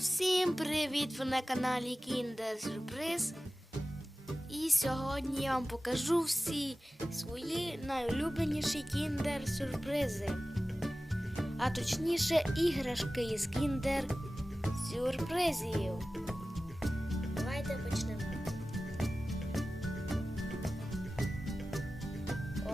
Всім привіт! Ви на каналі Kinder Surprise. І сьогодні я вам покажу всі свої найулюбленіші Kinder сюрпризи. А точніше іграшки із Kinder сюрпризів. Давайте почнемо.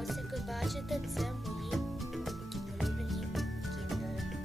Ось як ви бачите, це мої улюблені кіндери.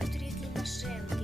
Тут різні машинки,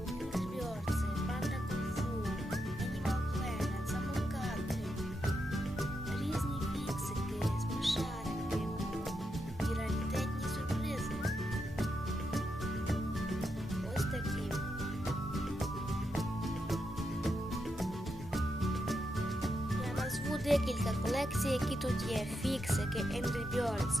декілька колекцій, які тут є. Фіксики, Angry Birds,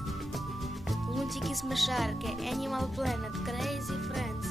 Лунтики смешарки, Animal Planet, Crazy Friends,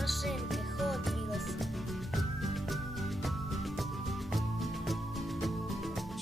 машинки, Hot Wheels,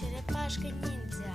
черепашки ніндзя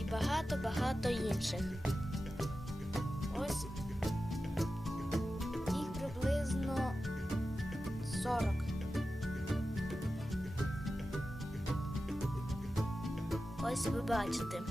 і багато-багато інших. Ось Ось ви бачите.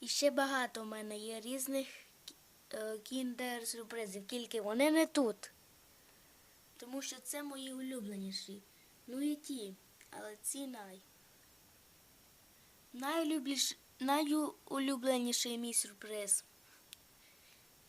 І ще багато в мене є різних кіндер сюрпризів, тільки вони не тут. Тому що це мої улюбленіші. Ну і ті, але ці най. Найулюбленіший мій сюрприз.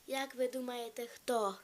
Як ви думаєте, хто?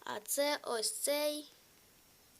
А це ось цей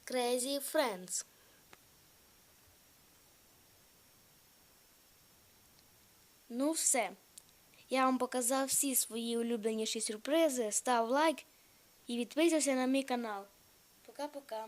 Crazy Friends. Ну все. Я вам показав всі свої улюбленіші сюрпризи. Став лайк і підписуйся на мій канал. Пока-пока.